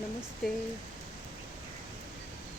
नमस्ते.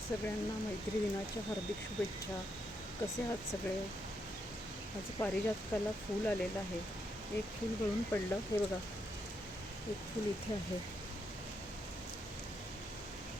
सगळ्यांना मैत्री दिनाच्या हार्दिक शुभेच्छा. कसे आहात सगळे? आज पारिजातकाला फूल आलेलं आहे. एक फूल गळून पडलं. हे बघा. एक फूल इथे आहे.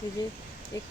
हे जे एक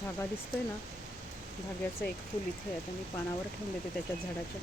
धागा दिसतोय ना धाग्याचं एक फूल इथे आहे. आता मी पानावर ठेवून देते त्याच्या झाडाच्या.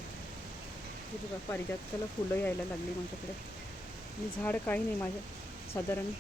हे बघा पारिजातकाला फुलं यायला लागली माझ्याकडे. मी झाड काही नाही माझ्या. साधारण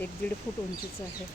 एक दीड फूट उंचीचं आहे.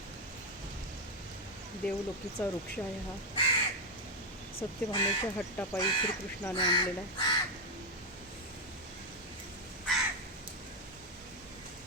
देवलोकीचा वृक्ष आहे हा. सत्यभामेच्या हट्टापायी श्रीकृष्णाने आणलेला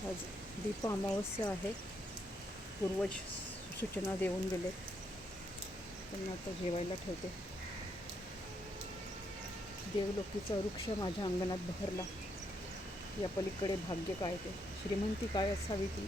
आज दीप अमावस्या आहे. पूर्वज सूचना देऊन गेले. त्यांना आता जेवायला ठेवते. देवलोकीचा वृक्ष माझ्या अंगणात बहरला. या पलीकडे भाग्य काय ते श्रीमंती काय असावी ती?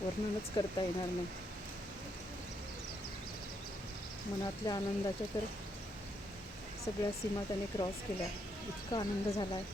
वर्णनच करता येणार नाही. मनातल्या आनंदाच्या तर सगळ्या सीमा त्याने क्रॉस केल्या. इतका आनंद झाला आहे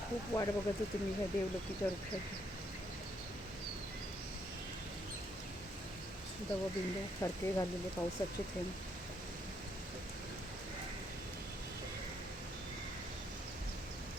खूप वाट बघत होते मी ह्या देवलोकीच्या वृक्षाची दवबिंदू फरके घाललेले पावसाचे थेंब.